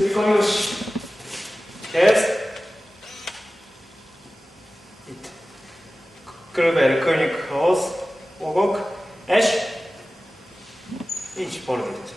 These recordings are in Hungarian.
Mikonius kezd. Itt körülbelül könnyűkhoz fogok, és így fordít.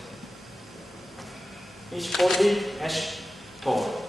Így fordít, és tol.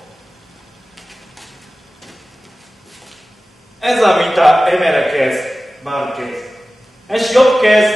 Ez a vita emere kéz, bal kéz. És jobb kéz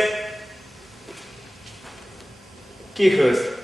kihöz.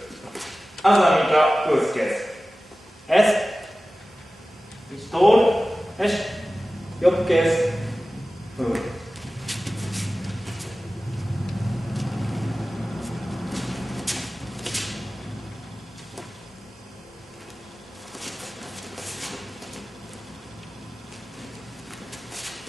Azamita Kuzkes. Ez és tól, és jobb kéz, föl.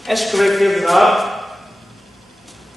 És következő nap,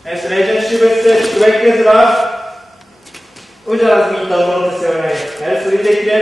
és legyen sűvesztés, következő nap, udělat mít telefon silný. Ne, slyšíte?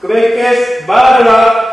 Kvěkes, barva.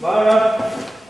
回ら。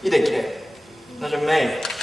いいできれい。なじゃめい。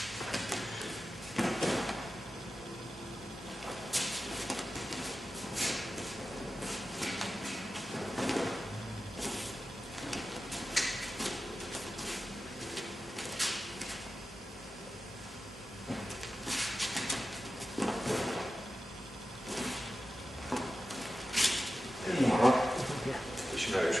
Trzymaj przy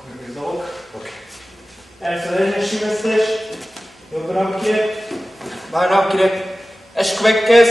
Kurde, znowu. Ersan elleşmez seç. Yok ramkiye. Ben ramkiye. Eşkvekkez.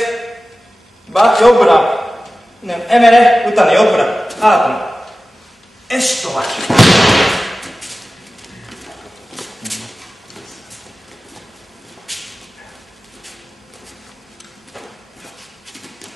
Bak yobra. Ne emere utana yobra. Atma. Eşto var.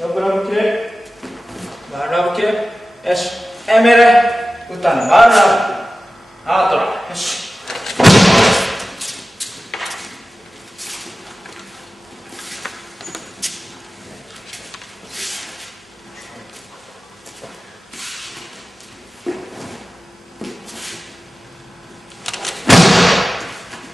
Yobra mkiye. Ben ramkiye. És emere, utána bárra, hátra, és